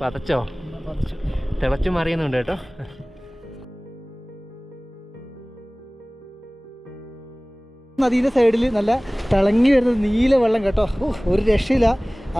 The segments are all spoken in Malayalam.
പതച്ചോ? തിളച്ചു മറിയുന്നുണ്ട് കേട്ടോ. നദിയുടെ സൈഡിൽ നല്ല തിളങ്ങി വരുന്ന നീല വെള്ളം കേട്ടോ. ഓ, ഒരു രക്ഷയില്ല.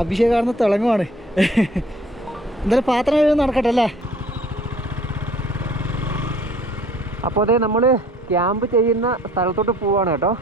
അഭിഷേകാർന്ന തിളങ്ങുവാണ്. എന്തായാലും പാത്രം കഴുകാൻ നടക്കട്ടെ അല്ലേ? അപ്പോൾ അതെ നമ്മൾ ക്യാമ്പ് ചെയ്യുന്ന സ്ഥലത്തോട്ട് പോവാണ് കേട്ടോ.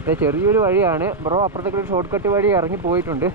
അതെ ചെറിയൊരു വഴിയാണ്. ബ്രോ അപ്പുറത്തേക്കൊരു ഷോർട്ട് കട്ട് വഴി ഇറങ്ങി പോയിട്ടുണ്ട്.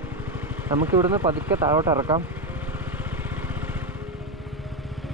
നമുക്കിവിടുന്ന് പതുക്കെ താഴോട്ട് ഇറക്കാം.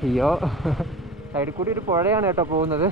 അയ്യോ. സൈഡിൽ കൂടി ഒരു പുഴയാണ് കേട്ടോ പോകുന്നത്.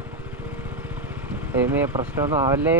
ഏമേ പ്രശ്നമൊന്നും ആവല്ലേ?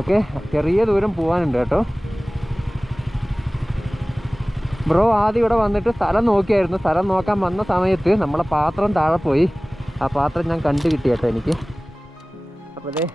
ഓക്കെ ചെറിയ ദൂരം പോകാനുണ്ട് കേട്ടോ. ബ്രോ ആദ്യം ഇവിടെ വന്നിട്ട് സ്ഥലം നോക്കിയായിരുന്നു. സ്ഥലം നോക്കാൻ വന്ന സമയത്ത് നമ്മളെ പാത്രം താഴെ പോയി. ആ പാത്രം ഞാൻ കണ്ടു കിട്ടി കേട്ടോ എനിക്ക്. അപ്പോൾ അതെ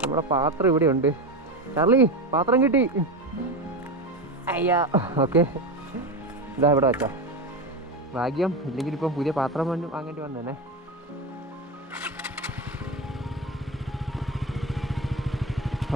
നമ്മുടെ പാത്രം ഇവിടെ ഉണ്ട് ചാർലി പാത്രം കിട്ടി. അയ്യാ ഓക്കെ. ഇതാ ഇവിടെ വെച്ചോ. ഭാഗ്യം ഇല്ലെങ്കിൽ ഇപ്പം പുതിയ പാത്രം വേണ്ടി വാങ്ങേണ്ടി വന്നേനെ.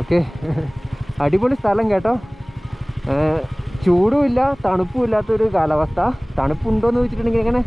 ഓക്കെ. അടിപൊളി സ്ഥലം കേട്ടോ. ചൂടുമില്ല തണുപ്പും ഇല്ലാത്തൊരു കാലാവസ്ഥ. തണുപ്പുണ്ടോയെന്ന് ചോദിച്ചിട്ടുണ്ടെങ്കിൽ ഇങ്ങനെ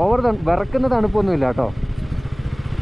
ഓവർ വിറക്കുന്ന തണുപ്പൊന്നും ഇല്ല കേട്ടോ.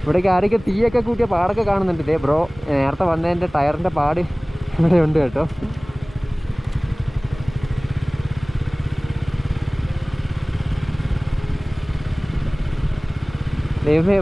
ഇവിടേക്ക് ആരൊക്കെ തീയൊക്കെ കൂട്ടിയ പാടൊക്കെ കാണുന്നുണ്ട്. ഇതേ ബ്രോ നേരത്തെ വന്നതിന്റെ ടയറിന്റെ പാട് ഇവിടെ ഉണ്ട് കേട്ടോ. ദൈവമേ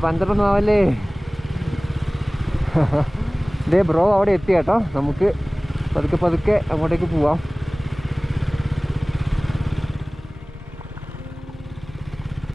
ആവല്ലേ? ദേ ബ്രോ അവിടെ എത്തി കേട്ടോ. നമുക്ക് പതുക്കെ പതുക്കെ അങ്ങോട്ടേക്ക് പോവാം.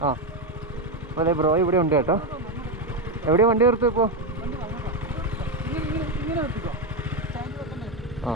ആ. അതെ ബ്രോ ഇവിടെ ഉണ്ട് കേട്ടോ. എവിടെ വണ്ടി നിർത്തും ഇപ്പോൾ ആ.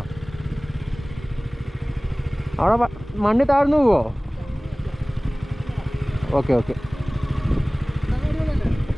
അവിടെ മണ്ണ് താഴ്ന്നു പോവോ? Okay okay.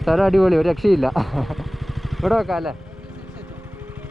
സ്ഥലം അടിപൊളി ഒരു രക്ഷയില്ല. ഇവിടെ വെക്കാം അല്ലേ?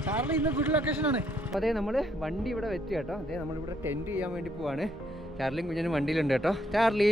ചാർലി ഗുഡ് ലൊക്കേഷൻ ആണ്. അപ്പോൾ അതേ നമ്മൾ വണ്ടി ഇവിടെ വെച്ച് കേട്ടോ. അതേ നമ്മളിവിടെ ടെന്റ് ചെയ്യാൻ വേണ്ടി പോവാണ്. ചാർലിയും കുഞ്ഞനും വണ്ടിയിലുണ്ട് കേട്ടോ. ചാർലി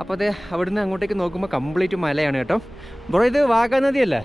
അപ്പോൾ അതേ അവിടുന്ന് അങ്ങോട്ടേക്ക് നോക്കുമ്പോൾ കംപ്ലീറ്റ് മലയാണ് കേട്ടോ. ബ്രോ ഇത് വാഗ നദിയല്ലേ?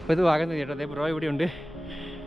അപ്പോൾ ഇത് വാഗ നദി കേട്ടോ. അതേ ബ്രോ ഇവിടെ ഉണ്ട്.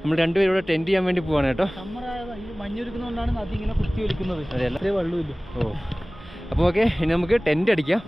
നമ്മൾ രണ്ടുപേരും ഇവിടെ ടെന്റ് ചെയ്യാൻ വേണ്ടി പോവാണ് കേട്ടോ. മഞ്ഞൊരുക്കുന്നതുകൊണ്ടാണ് നദി ഇങ്ങനെ കുത്തി ഒലിക്കുന്നത്. അതെയല്ലേ ഇത്രേ വെള്ളമില്ല ഓ. അപ്പോൾ ഓക്കെ ഇനി നമുക്ക് ടെന്റ് അടിക്കാം.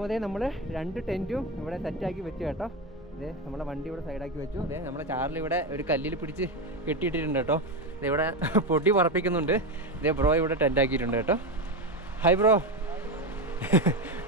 അപ്പോൾ അതേ നമ്മൾ രണ്ട് ടെന്റും ഇവിടെ സെറ്റാക്കി വെച്ചു കേട്ടോ. അതെ നമ്മളെ വണ്ടി ഇവിടെ സൈഡാക്കി വെച്ചു. അതെ നമ്മളെ ചാറിൽ ഇവിടെ ഒരു കല്ലിൽ പിടിച്ച് കെട്ടിയിട്ടിട്ടുണ്ട് കേട്ടോ. ഇവിടെ പൊടി പറപ്പിക്കുന്നുണ്ട്. ഇതേ ബ്രോ ഇവിടെ ടെന്റ് ആക്കിയിട്ടുണ്ട് കേട്ടോ. Hi bro.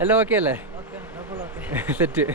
എല്ലാം ഓക്കെ അല്ലേ? സെറ്റ്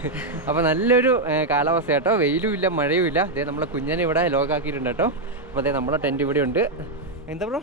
അപ്പോൾ നല്ലൊരു കാലാവസ്ഥ കേട്ടോ. വെയിലും ഇല്ല മഴയും ഇല്ല. അതേ നമ്മളെ കുഞ്ഞനെ ഇവിടെ ലോക്കാക്കിയിട്ടുണ്ട് കേട്ടോ. അപ്പോൾ അതേ നമ്മളെ ടെന്റ് ഇവിടെ ഉണ്ട്. എന്താ ബ്രോ?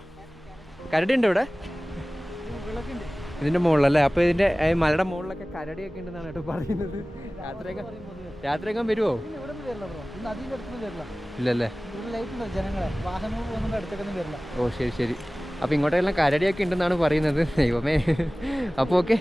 കരടിയുണ്ട് ഉണ്ട് ഇവിടെ? ഇതിന്റെ മുകളിലല്ലേ? അപ്പൊ ഇതിന്റെ മലയുടെ മുകളിലൊക്കെ കരടിയൊക്കെ ഉണ്ടെന്നാണ് കേട്ടോ പറയുന്നത്. രാത്രിയൊക്കെ രാത്രിയൊക്കെ വരുമോ ഇല്ലല്ലേ? ഓ ശരി ശരി. അപ്പൊ ഇങ്ങോട്ടേക്കെല്ലാം കരടിയൊക്കെ ഉണ്ടെന്നാണ് പറയുന്നത്. ദൈവമേ. അപ്പോൾ ഓക്കെ.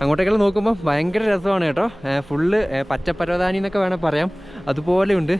അങ്ങോട്ടേക്കെല്ലാം നോക്കുമ്പോൾ ഭയങ്കര രസമാണ് കേട്ടോ. ഫുള്ള് പച്ചപ്പരവതാനി എന്നൊക്കെ വേണേൽ പറയാം. അതുപോലെ ഉണ്ട്.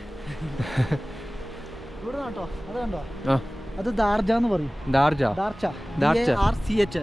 ആ. അത് ദാർജ എന്ന് പറയും. ദാർജ? Darcha. Darcha. R C H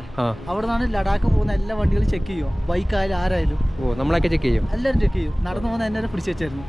അവിടെ നിന്നാണ് ലഡാക്ക് പോകുന്ന എല്ലാ വണ്ടികളും ചെക്ക് ചെയ്യുമോ ബൈക്ക് ആയാലും ആരായാലും. ഓ നമ്മളൊക്കെ ചെക്ക് ചെയ്യും. എല്ലാവരും ചെക്ക് ചെയ്യും. നടന്നു പോകുന്ന എന്നെ പിടിച്ചു വെച്ചായിരുന്നു.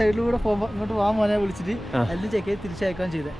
സൈഡിലൂടെ പോകുമ്പോൾ ഇങ്ങോട്ട് പോകാൻ മോനെ വിളിച്ചിട്ട് എല്ലാം ചെക്ക് ചെയ്ത് തിരിച്ചയക്കാൻ ചെയ്തേ.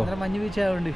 അങ്ങനെ മഞ്ഞ് വീഴ്ച ആയതുകൊണ്ട്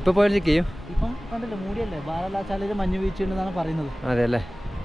ഇപ്പൊ പോയാലും ചെക്ക് ചെയ്യും? ഇപ്പം കണ്ടില്ലേ മൂടിയല്ലേ? ബാലലാച്ചാലിൽ മഞ്ഞ് വീഴ്ച ഉണ്ടെന്നാണ് പറയുന്നത്. അതെ അല്ലേ?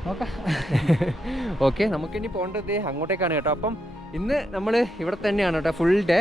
നോക്കാം. ഓക്കെ നമുക്കിനി പോകേണ്ടത് അങ്ങോട്ടേക്കാണ് കേട്ടോ. അപ്പം ഇന്ന് നമ്മൾ ഇവിടെ തന്നെയാണ് കേട്ടോ ഫുൾ ഡേ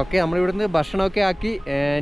ഓക്കെ നമ്മളിവിടുന്ന് ഭക്ഷണമൊക്കെ ആക്കി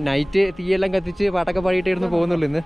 നൈറ്റ് തീയെല്ലാം കത്തിച്ച് പാട്ടൊക്കെ പാടിയിട്ടായിരുന്നു പോകുന്നുള്ളൂ ഇന്ന്.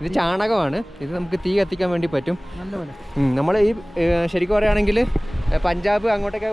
ഇത് ചാണകമാണ്. ഇത് നമുക്ക് തീ കത്തിക്കാൻ വേണ്ടി പറ്റും. നമ്മൾ ഈ ശരിക്കും പറയുകയാണെങ്കിൽ പഞ്ചാബ് അങ്ങോട്ടൊക്കെ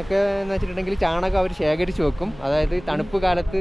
ഒക്കെ എന്ന് വെച്ചിട്ടുണ്ടെങ്കിൽ ചാണകം അവർ ശേഖരിച്ച് വെക്കും. അതായത് തണുപ്പ് കാലത്ത്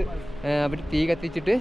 അവർ തീ കത്തിച്ചിട്ട്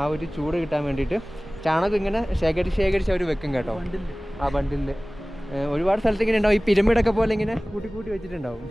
ആ ഒരു ചൂട് കിട്ടാൻ വേണ്ടിയിട്ട് ചാണകം ഇങ്ങനെ ശേഖരിച്ച് ശേഖരിച്ച് അവർ വെക്കും കേട്ടോ. ആ ബണ്ടിൽ ഒരുപാട് സ്ഥലത്ത് ഇങ്ങനെ ഉണ്ടാവും. ഈ പിരമിഡൊക്കെ പോലെ ഇങ്ങനെ കൂട്ടി കൂട്ടി വെച്ചിട്ടുണ്ടാവും.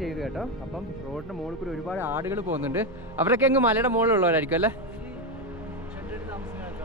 ചെയ്തു കേട്ടോ. അപ്പം റോഡിന് മുകളിൽ കൂടി ഒരുപാട് ആടുകൾ പോകുന്നുണ്ട്. അവരൊക്കെ അങ്ങ് മലയുടെ മുകളിലുള്ളവരായിരിക്കും അല്ലേ?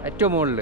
ഏറ്റവും മുകളിൽ.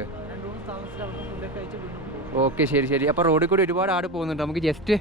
ഓക്കെ ശരി ശരി. അപ്പോൾ റോഡിൽ കൂടി ഒരുപാട് ആട് പോകുന്നുണ്ട്. നമുക്ക് ജസ്റ്റ്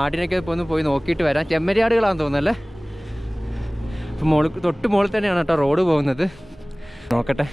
ആടിനൊക്കെ ഒന്ന് പോയി നോക്കിയിട്ട് വരാം. ചെമ്മരി ആടുകളാണെന്ന് തോന്നുന്നല്ലേ അപ്പം മുകളിൽ തൊട്ട് മുകളിൽ തന്നെയാണ് കേട്ടോ റോഡ് പോകുന്നത്. നോക്കട്ടെ.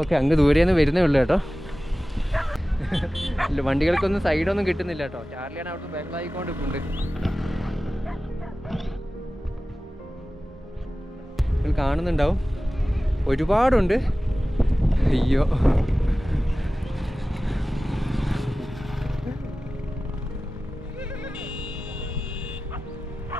ഓക്കെ അങ്ങ് ദൂരെ നിന്ന് വരുന്നേ ഉള്ളൂ കേട്ടോ. വണ്ടികൾക്കൊന്നും സൈഡൊന്നും കിട്ടുന്നില്ല കേട്ടോ. ചാർലിയാണ് അവിടുത്തെ ബഹളായിക്കൊണ്ട് നിൽക്കുന്നുണ്ട് നിങ്ങൾ കാണുന്നുണ്ടാവും. ഒരുപാടുണ്ട്. അയ്യോ.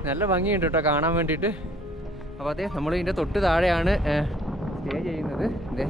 നല്ല ഭംഗിയുണ്ട് കേട്ടോ കാണാൻ വേണ്ടിയിട്ട്. അപ്പോൾ അതെ നമ്മൾ ഇതിന്റെ തൊട്ട് താഴെയാണ് സ്റ്റേ ചെയ്യുന്നത്. ഇതേ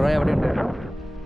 റോ അവിടെ ഉണ്ട് കേട്ടോ.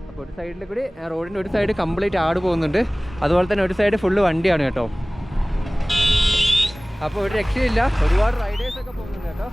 അപ്പോൾ ഒരു സൈഡിൽ കൂടി റോഡിന്റെ ഒരു സൈഡ് കംപ്ലീറ്റ് ആട് പോകുന്നുണ്ട്. അതുപോലെ തന്നെ ഒരു സൈഡ് ഫുള്ള് വണ്ടിയാണ് കേട്ടോ. അപ്പോൾ ഒരു രക്ഷയില്ല. ഒരുപാട് റൈഡേഴ്സ് ഒക്കെ പോകുന്നുണ്ട് കേട്ടോ.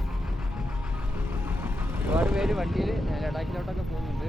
ഒരുപാട് പേര് വണ്ടിയിൽ ലഡാക്കിലോട്ടൊക്കെ പോകുന്നുണ്ട്.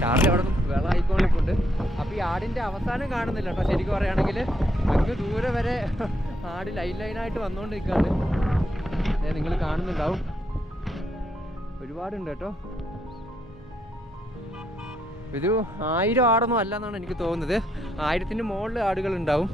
ചാർജ് അവിടെ നിന്ന് വെള്ളമായിക്കൊണ്ടിട്ടുണ്ട് അപ്പോൾ ഈ ആടിന്റെ അവസാനം കാണുന്നില്ല കേട്ടോ ശരിക്കും പറയുകയാണെങ്കിൽ. അങ്ങ് ദൂരെ വരെ ആട് ലൈൻ ലൈനായിട്ട് വന്നുകൊണ്ട് നിൽക്കുകയാണ് നിങ്ങൾ കാണുന്നുണ്ടാവും. ഒരുപാടുണ്ട് കേട്ടോ. ഇത് ആയിരം ആടൊന്നും അല്ല എന്നാണ് എനിക്ക് തോന്നുന്നത്. ആയിരത്തിന് മുകളിൽ ആടുകൾ ഉണ്ടാവും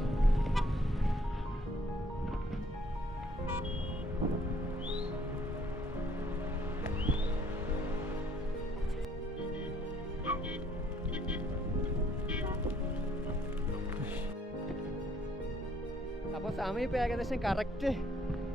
അപ്പോൾ സമയം ഇപ്പോൾ ഏകദേശം കറക്റ്റ്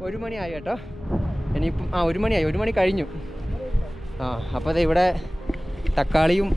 ഒരു മണിയായി കേട്ടോ. ഇനിയിപ്പം ആ ഒരു മണിയായി ഒരു മണി കഴിഞ്ഞു. ആ അപ്പോൾ ഇവിടെ തക്കാളിയും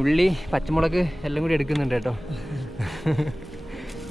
ഉള്ളി പച്ചമുളക് എല്ലാം കൂടി എടുക്കുന്നുണ്ട് കേട്ടോ.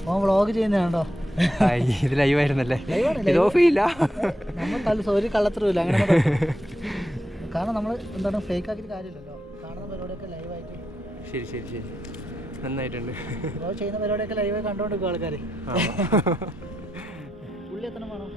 അവൻ വ്ളോഗ് ചെയ്യുന്നതാണോ? ഇത് ലൈവ് ആയിരുന്നല്ലേ? ഇത് ഓഫ് ചെയ്യില്ല നമ്മൾ കല്ല ഒരു കള്ളത്തരമില്ല അങ്ങനെ കാരണം നമ്മൾ എന്താണ് ഫേക്ക് ആക്കിയിട്ട് കാര്യമില്ലല്ലോ. കാണുന്ന പരിപാടിയൊക്കെ ലൈവായിട്ട് ശരി ശരി ശരി. നന്നായിട്ടുണ്ട്. വ്ളോഗ് ചെയ്യുന്ന പരിപാടിയൊക്കെ ലൈവായി കണ്ടുകൊണ്ടിരിക്കും ആൾക്കാർ. ഉള്ളി എത്ര വേണം?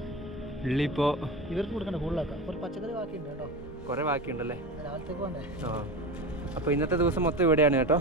ഉള്ളി ഇപ്പോൾ ഇവർക്ക് കൊടുക്കണ്ട കൂടുതലാക്കാം ഒരു പച്ചക്കറി ബാക്കിയുണ്ട് കേട്ടോ. കുറേ ബാക്കിയുണ്ടല്ലേ? രാവിലത്തേക്ക് വേണ്ടേ ആ. അപ്പോൾ ഇന്നത്തെ ദിവസം മൊത്തം ഇവിടെയാണ് കേട്ടോ.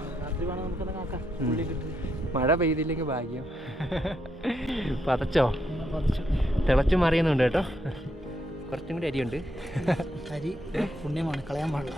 മഴ പെയ്തില്ലെങ്കിൽ ഭാഗ്യം. പതച്ചോ? തിളച്ചു മറിയുന്നുണ്ട് കേട്ടോ. കുറച്ചും കൂടി അരിയുണ്ട്. അരി പുണ്യമാണ്. കളയാൻ പാടില്ല.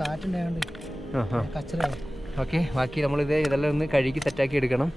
കാറ്റുണ്ടായോണ്ട് ഓക്കെ ബാക്കി നമ്മളിത് ഇതെല്ലാം ഒന്ന് കഴുകി സെറ്റാക്കി എടുക്കണം.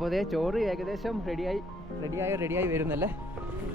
അപ്പോൾ അതേ ചോറ് ഏകദേശം റെഡിയായി റെഡിയായി റെഡിയായി വരുന്നല്ലേ?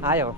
ആയോ?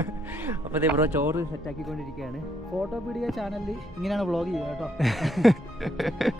അപ്പോൾ അതേ ബ്രോ ചോറ് സെറ്റാക്കിക്കൊണ്ടിരിക്കുകയാണ് ഫോട്ടോ പീഡിയ ചാനലിൽ ഇങ്ങനെയാണ് വ്ളോഗ് ചെയ്യുക കേട്ടോ.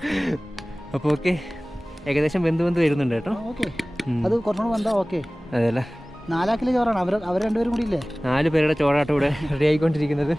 അപ്പോൾ ഓക്കെ ഏകദേശം വെന്ത് വെന്ത് വരുന്നുണ്ട് കേട്ടോ. ഓക്കെ അത് കുറച്ചുകൂടെ വന്നാൽ ഓക്കെ അതെല്ലേ നാലാക്കിലെ ചോറാണ്? അവർ അവർ രണ്ടുപേരും കൂടി ഇല്ലേ? നാല് പേരുടെ ചോറാട്ടോ ഇവിടെ റെഡി ആയിക്കൊണ്ടിരിക്കുന്നത്.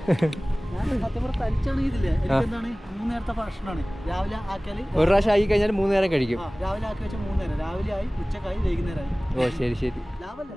സത്യം പറഞ്ഞാൽ ഇതില്ലേ എന്താണ് മൂന്ന് നേരത്തെ ഭക്ഷണമാണ്. രാവിലെ ആക്കിയാൽ ഒരു പ്രാവശ്യം ആയി കഴിഞ്ഞാൽ മൂന്ന് നേരം കഴിക്കും. രാവിലെ ആക്കി വെച്ച മൂന്ന് നേരം. രാവിലെ ആയി ഉച്ചക്കായി വൈകുന്നേരമായി ഓ ശരി ശരി. പൈസ?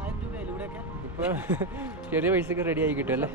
ആയിരം രൂപയല്ലേ ഇവിടെയൊക്കെ? ഇപ്പോൾ ചെറിയ പൈസക്ക് റെഡി ആയി കിട്ടും അല്ലേ?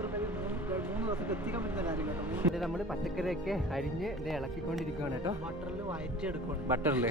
നമ്മൾ പച്ചക്കറിയൊക്കെ അരിഞ്ഞ് ഇളക്കിക്കൊണ്ടിരിക്കുകയാണ് കേട്ടോ. ബട്ടറിൽ വയറ്റി എടുക്കുവാണ്. ബട്ടറിൽ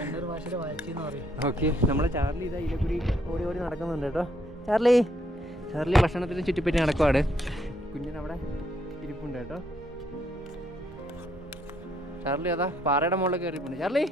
രണ്ടൊരു ഭാഷയിൽ വയറ്റി എന്ന് പറയും. ഓക്കെ നമ്മളെ ചാർലി ഇതാ ഇതിലെക്കൂടി ഓടി ഓടി നടക്കുന്നുണ്ട് കേട്ടോ. ചാർലി ചാർലി ഭക്ഷണത്തിന് ചുറ്റിപ്പറ്റി നടക്കുവാണ്. കുഞ്ഞിനവിടെ ഇരിപ്പുണ്ട് കേട്ടോ. ചാർലി അതാ പാറയുടെ മുകളിൽ കയറിപ്പുണ്ട് ചാർലി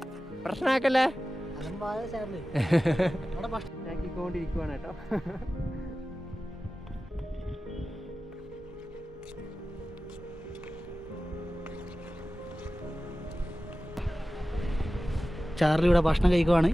പ്രശ്നമാക്കല്ലേ? ആക്കിക്കൊണ്ടിരിക്കുവാണ് കേട്ടോ. ചാർലി ഇവിടെ ഭക്ഷണം കഴിക്കുവാണ്.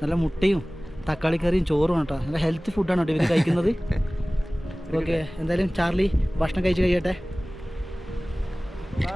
നല്ല മുട്ടയും തക്കാളി കറിയും ചോറും കേട്ടോ. നല്ല ഹെൽത്തി ഫുഡാണ് കേട്ടോ ഇവർ കഴിക്കുന്നത്. ഓക്കെ എന്തായാലും ചാർലി ഭക്ഷണം കഴിച്ച് കഴിയട്ടെ.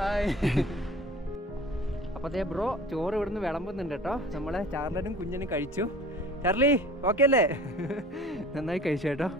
അപ്പോൾ അതേ ബ്രോ ചോറ് ഇവിടുന്ന് വിളമ്പുന്നുണ്ട് കേട്ടോ. നമ്മളെ ചാർലനും കുഞ്ഞനും കഴിച്ചു. ചാർലി ഓക്കെ അല്ലേ? നന്നായി കഴിച്ചു കേട്ടോ.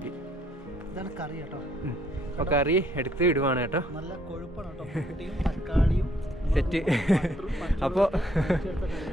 ഇതാണ് കറി കേട്ടോ. അപ്പോൾ കറി എടുത്ത് ഇടുവാണ് കേട്ടോ. നല്ല കൊഴുപ്പാണ് കേട്ടോ. തക്കാളിയും സെറ്റ് അപ്പോൾ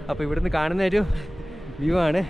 അപ്പോൾ ഇവിടുന്ന് കാണുന്ന ഒരു വ്യൂ ആണ്.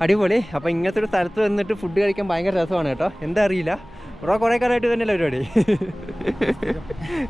അടിപൊളി. അപ്പോൾ ഇങ്ങനത്തെ ഒരു സ്ഥലത്ത് വന്നിട്ട് ഫുഡ് കഴിക്കാൻ ഭയങ്കര രസമാണ് കേട്ടോ. എന്താ അറിയില്ല. ബ്രോ കുറേ കാലമായിട്ട് തന്നെയല്ല പരിപാടി?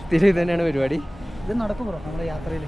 സ്ഥിരം തന്നെയാണ് പരിപാടി. ഇത് നടക്കും ബ്രോ നമ്മുടെ യാത്രയിൽ.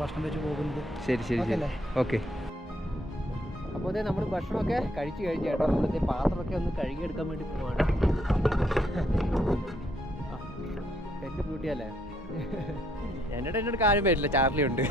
ഭക്ഷണം വെച്ച് പോകുന്നത്. ശരി ശരി? ഓക്കെ അപ്പോൾ അതെ നമ്മൾ ഭക്ഷണമൊക്കെ കഴിച്ച് കഴിച്ച് കേട്ടോ. നമ്മളിത് പാത്രമൊക്കെ ഒന്ന് കഴുകിയെടുക്കാൻ വേണ്ടി പോവാണ്. ടെന്റ് കൂട്ടിയല്ലേ എന്നോട് എന്നോട് കാര്യം പറ്റില്ല ചാർലി ഉണ്ട്.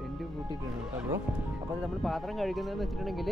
ടെന്റ് കേട്ടോ ബ്രോ. അപ്പോൾ നമ്മൾ പാത്രം കഴുകുന്നതെന്ന് വെച്ചിട്ടുണ്ടെങ്കിൽ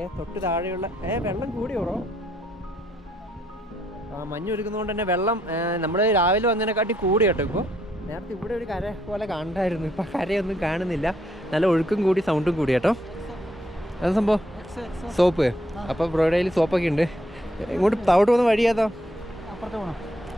ഏ തൊട്ട് താഴെയുള്ള ഏ വെള്ളം കൂടിയോറോ ആ മഞ്ഞ് ഒരുക്കുന്നതുകൊണ്ട് തന്നെ വെള്ളം നമ്മൾ രാവിലെ വന്നതിനെക്കാട്ടി കൂടി കേട്ടോ ഇപ്പോൾ നേരത്തെ ഇവിടെ ഒരു കര പോലെ കാണണ്ടായിരുന്നു ഇപ്പം കരയൊന്നും കാണുന്നില്ല. നല്ല ഒഴുക്കും കൂടി സൗണ്ടും കൂടി കേട്ടോ. അത് സംഭവം? സോപ്പ്. അപ്പോൾ ബ്രോയുടെ കയ്യിൽ സോപ്പൊക്കെ ഉണ്ട്. ഇങ്ങോട്ട് തവിട്ട് പോകുന്ന വഴിയാതോ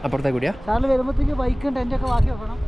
അപ്പുറത്തെ കൂടിയാ? വരുമ്പോഴത്തേക്ക് ബൈക്ക് ഉണ്ട് എന്റെ ഒക്കെ ബാക്കി വെക്കണം.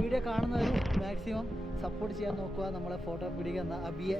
വീഡിയോ കാണുന്നവർ മാക്സിമം സപ്പോർട്ട് ചെയ്യാൻ നോക്കുക. നമ്മളെ ഫോട്ടോ പിടിക്കുന്ന അബിയെ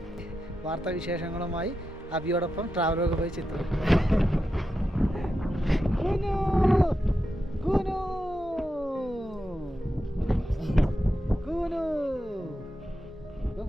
വാർത്താ വിശേഷങ്ങളുമായി അബിയോടൊപ്പം ട്രാവലൊക്കെ പോയി ചിത്രം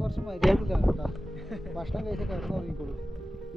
കുറച്ച് മര്യാദയില്ല കേട്ടോ. ഭക്ഷണം കഴിച്ച് കിടന്നു തുടങ്ങിക്കോളൂ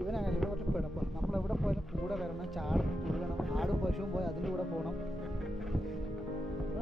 ഇവൻ അങ്ങനെ ഇവൻ കുറച്ച് പിടപ്പ നമ്മൾ എവിടെ പോയാലും കൂടെ വരണം ചാടും കൂടണം ആടും പശുവും പോയി അതിന്റെ കൂടെ പോകണം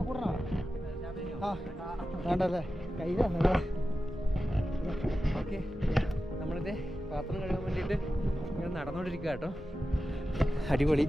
കൂടണോ ആ വേണ്ടല്ലേ? കയ്യിലല്ലേ ഓക്കെ നമ്മളിത് പാത്രം കഴുകാൻ വേണ്ടിയിട്ട് ഇങ്ങനെ നടന്നുകൊണ്ടിരിക്കുക കേട്ടോ. അടിപൊളി.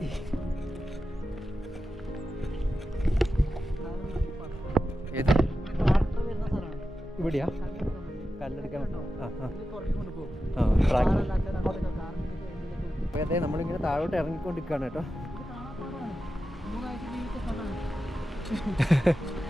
ഏത്? ഇവിടെയാ? കല്ലെടുക്കാൻ ആ ആ. ട്രാക്ക് അപ്പോൾ അതെ നമ്മളിങ്ങനെ താഴോട്ട് ഇറങ്ങിക്കൊണ്ടിരിക്കുകയാണ് കേട്ടോ.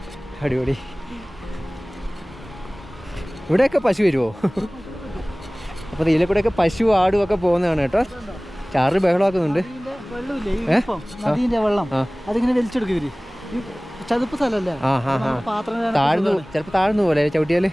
അടിപൊളി. ഇവിടെയൊക്കെ പശു വരുമോ അപ്പോൾ ഇതിലെ കൂടെയൊക്കെ പശു ആടും ഒക്കെ പോകുന്നതാണ് കേട്ടോ? ചാറ് ബഹളമാക്കുന്നുണ്ട്. വെള്ളം. അതിങ്ങനെ ചതുപ്പ് സ്ഥലമല്ലേ? താഴ്ന്നു ചിലപ്പോൾ താഴ്ന്നു പോലെ ചവിട്ടിയാൽ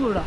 ഇവിടെ.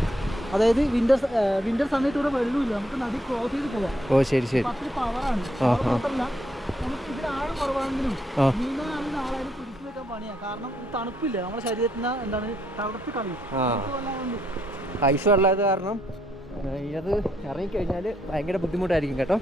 അതായത് വിന്റർ വിന്റർ സമയത്ത് ഇവിടെ വെള്ളമില്ല. നമുക്ക് നദി ക്രോസ് ചെയ്ത് പോവാം. ഓ ശരി ശരി. പവറാണ് ഐസ് വെള്ളമായത് കാരണം ഇത് ഇതിനകത്ത് ഇറങ്ങിക്കഴിഞ്ഞാൽ ഭയങ്കര ബുദ്ധിമുട്ടായിരിക്കും കേട്ടോ.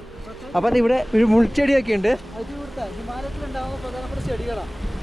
അപ്പോൾ അത് ഇവിടെ ഒരു മുൾച്ചെടിയൊക്കെ ഉണ്ട്.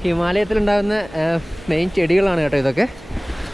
ഹിമാലയത്തിലുണ്ടാകുന്ന മെയിൻ ചെടികളാണ് കേട്ടോ ഇതൊക്കെ.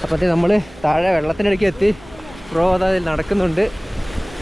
അപ്പോൾ അത് നമ്മൾ താഴെ വെള്ളത്തിനിടയ്ക്ക് എത്തി പ്രോ അതിൽ നടക്കുന്നുണ്ട്.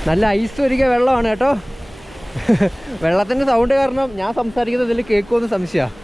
നല്ല ഐസ് ഒരുക്കിയ വെള്ളമാണ് കേട്ടോ. വെള്ളത്തിന്റെ സൗണ്ട് കാരണം ഞാൻ സംസാരിക്കുന്നത് ഇതിൽ കേൾക്കുമെന്ന് സംശയമാണ്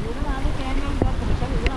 ഇവിടെ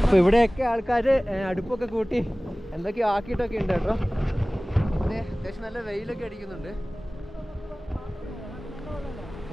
അപ്പോൾ ഇവിടെയൊക്കെ ആൾക്കാർ അടുപ്പൊക്കെ കൂട്ടി എന്തൊക്കെയോ ആക്കിയിട്ടൊക്കെ ഉണ്ട് കേട്ടോ. അതെ അത്യാവശ്യം നല്ല വെയിലൊക്കെ അടിക്കുന്നുണ്ട്.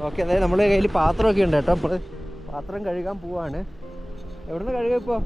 ഓക്കെ അതായത് നമ്മുടെ കയ്യിൽ പാത്രമൊക്കെ ഉണ്ട് കേട്ടോ. പാത്രം കഴുകാൻ പോവാണ്. എവിടുന്ന് കഴുകാം ഇപ്പോൾ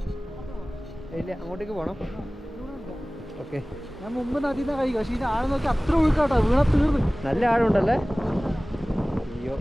ഇല്ല അങ്ങോട്ടേക്ക് പോകണം ഓക്കെ. ഞാൻ മുമ്പ് നദി നിന്ന് കഴിക്കും പക്ഷേ ഇത് ആഴം നോക്കി അത്ര ഒഴുക്കാട്ടോ. വീണ തീർന്ന്. നല്ല ആഴമുണ്ടല്ലേ? അയ്യോ.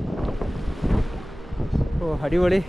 ഓ അടിപൊളി.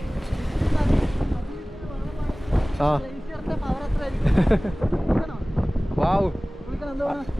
ആ. വാവ്.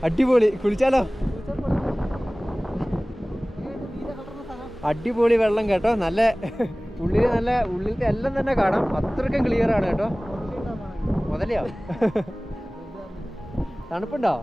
അടിപൊളി. കുളിച്ചാലോ? അടിപൊളി വെള്ളം കേട്ടോ. നല്ല ഉള്ളിൽ നല്ല ഉള്ളിലത്തെ എല്ലാം തന്നെ കാണാം. അത്രയ്ക്കും ക്ലിയർ ആണ് കേട്ടോ. മുതലയോ തണുപ്പുണ്ടോ?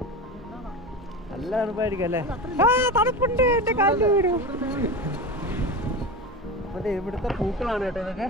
നല്ല തണുപ്പായിരിക്കും അല്ലേ? ആ തണുപ്പുണ്ട് എന്റെ കാലിൽ വീടും ഇവിടുത്തെ പൂക്കളാണ് കേട്ടോ ഇതൊക്കെ.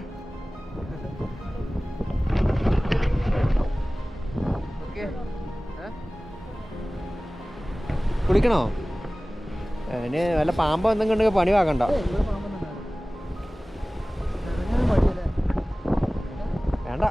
കുളിക്കണോ? ഇനി വല്ല പാമ്പോ എന്തെങ്കിലും ഉണ്ടെങ്കിൽ പണി വാക്കണ്ട വേണ്ട.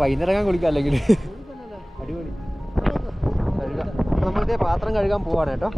വൈകുന്നേരം കുളിക്കാം അല്ലെങ്കിൽ. അപ്പൊ പാത്രം കഴുകാൻ പോവാണ് കേട്ടോ.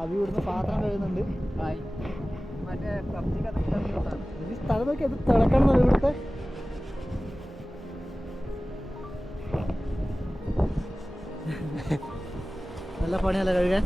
അവി ഇവിടുന്ന് പാത്രം കഴുകുന്നുണ്ട്. ഈ സ്ഥലം നോക്കി അത് തിളക്കണം ഇവിടുത്തെ? നല്ല പണിയല്ല കഴുകാൻ?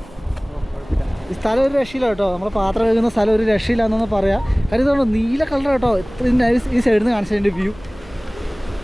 ഈ സ്ഥലം ഒരു രക്ഷയില്ല കേട്ടോ. നമ്മൾ പാത്രം കഴുകുന്ന സ്ഥലം ഒരു രക്ഷയില്ല എന്നൊന്ന് പറയാം. കാര്യം ഇതുണ്ടോ? നീല കളർ കേട്ടോ. ഇത്രയും ഈ സൈഡിൽ നിന്ന് കാണിച്ചതിന്റെ വ്യൂ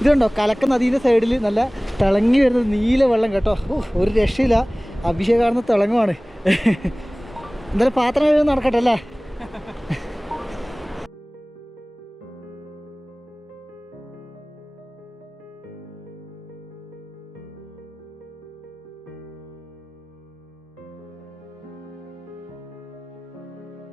ഇതുണ്ടോ? കലക്ക നദീന്റെ സൈഡിൽ നല്ല തിളങ്ങി വരുന്നത് നീല വെള്ളം കേട്ടോ. ഒരു രക്ഷയില്ല. അഭിഷേകാണെന്ന് തിളങ്ങുവാണ്. എന്തായാലും പാത്രം നടക്കട്ടെ അല്ലേ?